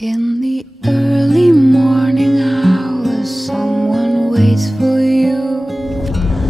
In the early morning hours, someone waits for you.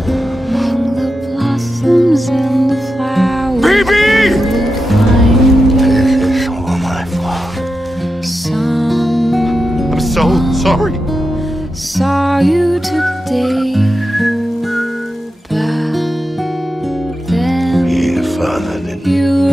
Among the blossoms and the flowers, Baby! find you. This is all my fault. Some I'm so sorry. saw you today, but then Being a father didn't you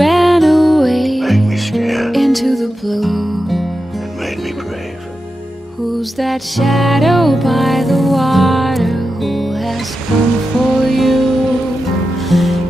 Who's that shadow by the water? Who has come for you?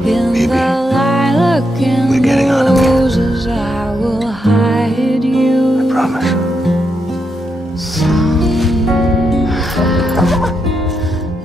In Baby, the lilac and we're getting here. roses, I will hide you. I promise.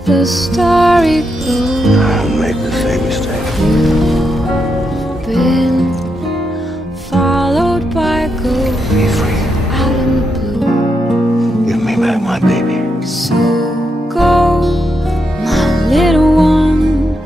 The story goes So go, my little one.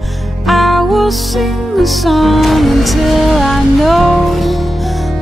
I will sing a song until I know,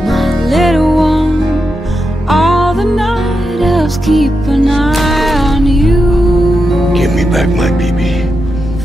my little one. All the night elves keep an eye on you. Give me back my baby.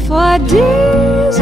For days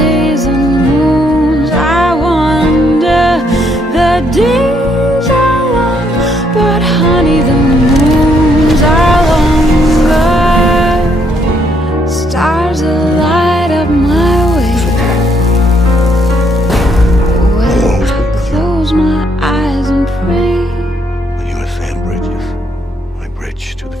to the